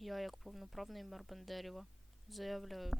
Я, як повноправний мер Бендерєва, заявляю,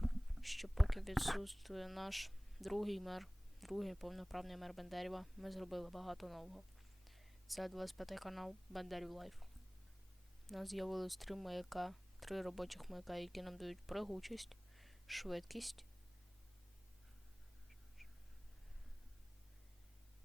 що поки відсутствує наш другий мер, другий повноправний мер Бендерєва, ми зробили багато нового. Це 25 канал Бендерів Лайф. У нас з'явилось три маяка, три робочих маяка, які нам дають пригучість, швидкість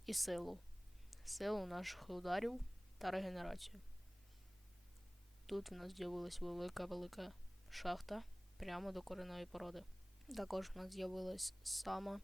і силу. Силу наших ударів та регенерацію. Тут в нас з'явилась велика велика шахта прямо до коренної породи. Також в нас з'явилась сама.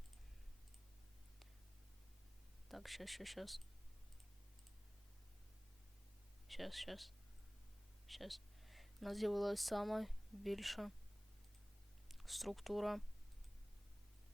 Так, щас, щас, щас. Щас, щас. Щас. У нас з'явилась сама більша структура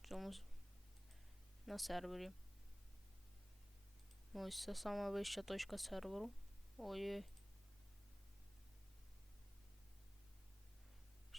цьому на сервері. Ось це сама вища точка серверу. Ой.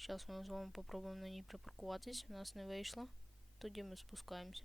Зараз ми з вами попробуємо на ній припаркуватись. У нас не вийшло. Тоді ми спускаємося.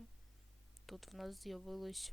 Тут в нас з'явилось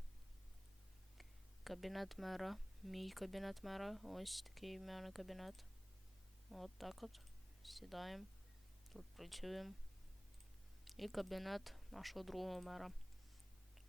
кабінет мера. Мій кабінет мера. Ось такий в мене кабінет. От так от. Сідаємо. Тут працюємо. І кабінет нашого другого мера.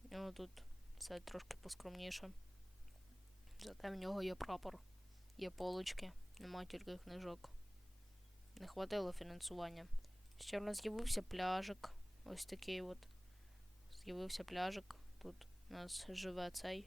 У нього тут все трошки поскромніше. Зате в нього є прапор, є полочки, нема тільки книжок. Не хватило фінансування. Ще в нас з'явився пляжик. Ось такий от. З'явився пляжик. Тут у нас живе цей.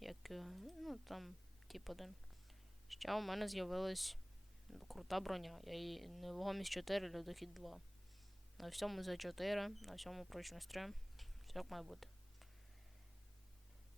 Як. е, Ну там, тип один. Ще у мене з'явилась крута броня. Я її невагомість 4, льодохід 2. На всьому за 4, на всьому прочність 3. Все як має бути.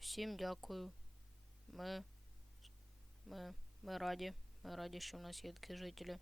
Всім дякую. Ми, ми, ми раді. Ми раді, що в нас є такі жителі.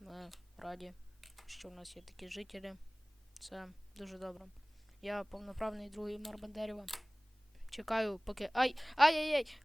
Ми раді, що в нас є такі жителі. Це дуже добре. Я повноправний другий мер Бандерєва. Чекаю, поки. Ай! Ай-яй-яй!